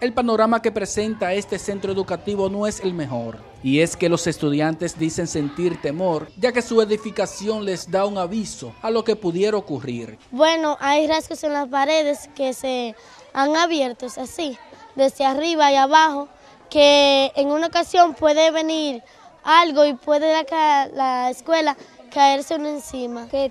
El panorama que presenta este centro educativo no es el mejor, y es que los estudiantes dicen sentir temor, ya que su edificación les da un aviso a lo que pudiera ocurrir. Bueno, hay rasgos en las paredes que se han abierto así, desde arriba y abajo, que en una ocasión puede venir algo y puede la, la escuela caerse uno encima. Que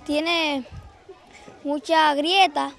tiene mucha grieta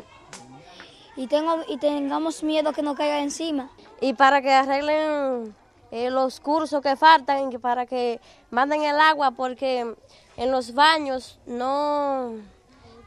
y, tengo, y tengamos miedo que nos caiga encima. Y para que arreglen eh, los cursos que faltan, para que manden el agua, porque en los baños no,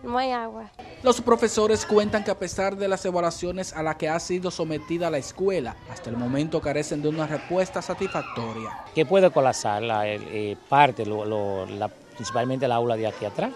no hay agua. Los profesores cuentan que a pesar de las evaluaciones a las que ha sido sometida la escuela, hasta el momento carecen de una respuesta satisfactoria. Que puede colapsar la eh, parte, lo, la, principalmente el aula de aquí atrás.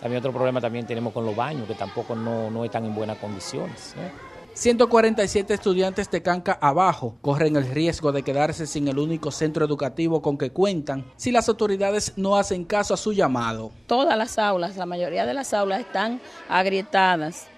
También otro problema también tenemos con los baños, que tampoco no, no están en buenas condiciones. 147 estudiantes de Canca abajo corren el riesgo de quedarse sin el único centro educativo con que cuentan si las autoridades no hacen caso a su llamado. Todas las aulas, la mayoría de las aulas están agrietadas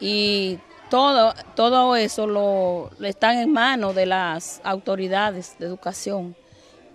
y todo, todo eso lo, están en manos de las autoridades de educación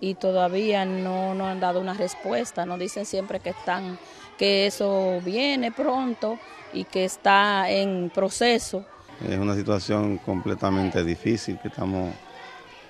y todavía no nos han dado una respuesta, nos dicen siempre que están que eso viene pronto y que está en proceso. Es una situación completamente difícil que estamos,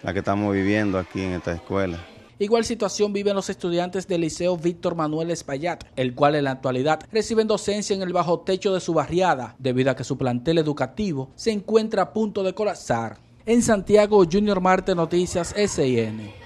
la que estamos viviendo aquí en esta escuela. Igual situación viven los estudiantes del Liceo Víctor Manuel Espaillat, el cual en la actualidad reciben docencia en el bajo techo de su barriada, debido a que su plantel educativo se encuentra a punto de colapsar. En Santiago, Junior Marte Noticias SIN.